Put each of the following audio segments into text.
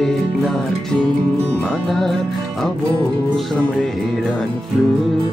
regnar timmarna av vår som redan flytt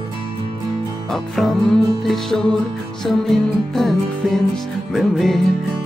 och framtid står som inte finns Vem vet,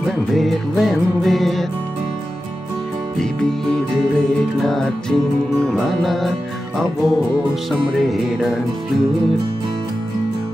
vem vet, vem vet Bibbi, du räknar timmarna av år som redan flytt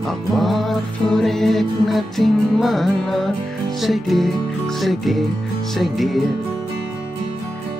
Och varför räkna timmarna? Säg det, säg det, säg det Bibbi,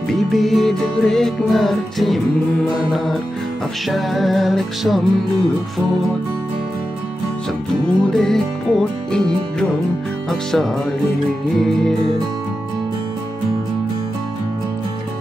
du räknar timmarna av kärlek som du fått som tog dig bort i dröm av salighet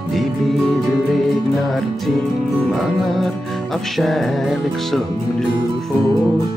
Bibbi, du räknar timmarna av kärlek som du får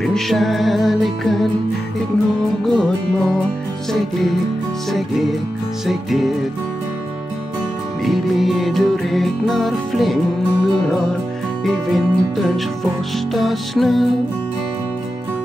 Rymd kärleken i något mål Säg det, säg det, säg det I du regnar flingor i vinterns första snö.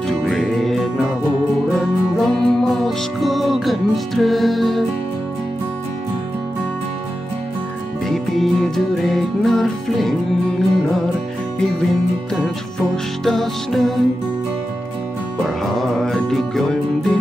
Du egna våren blom av skogens trö. I du regnar flingor i vinterns första snö. Var har de gömde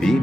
Vi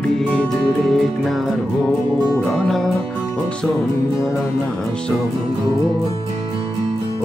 du räknar vårarna och somrarna som går.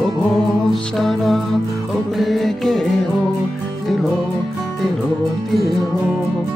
Och hostarna och bleke hår till hår, till hår, till hår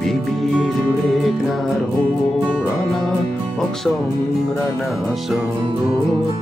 Bibi, du räknar och somrarna som går.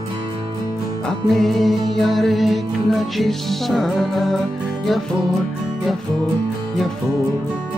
Att när jag räknar kyssarna jag får, jag får, jag får.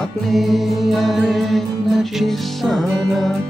Att när jag räknar kyssarna